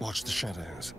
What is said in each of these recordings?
Watch the shadows.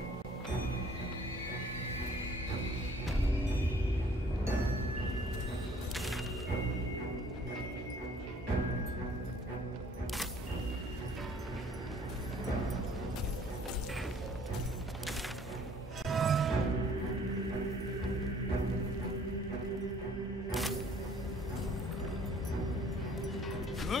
All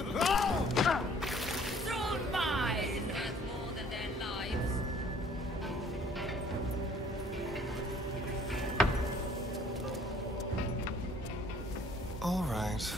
right.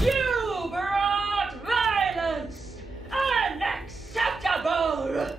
You brought violence! Unacceptable!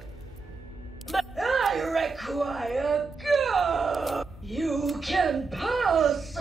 But I require go! You can pass,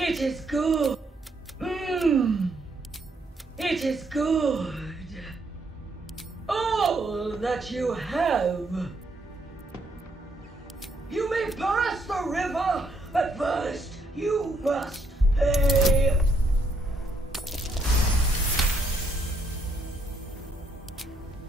It is good. Mmm. It is good. All that you have. You may pass the river, but first you must pay.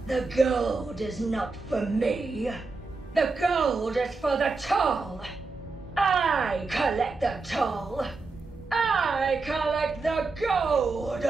The gold is not for me. The gold is for the toll. I collect the toll. I collect the gold.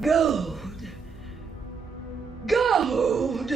Gold. Gold.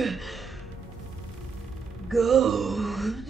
Gold.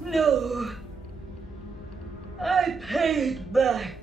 No. I paid back.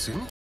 What's in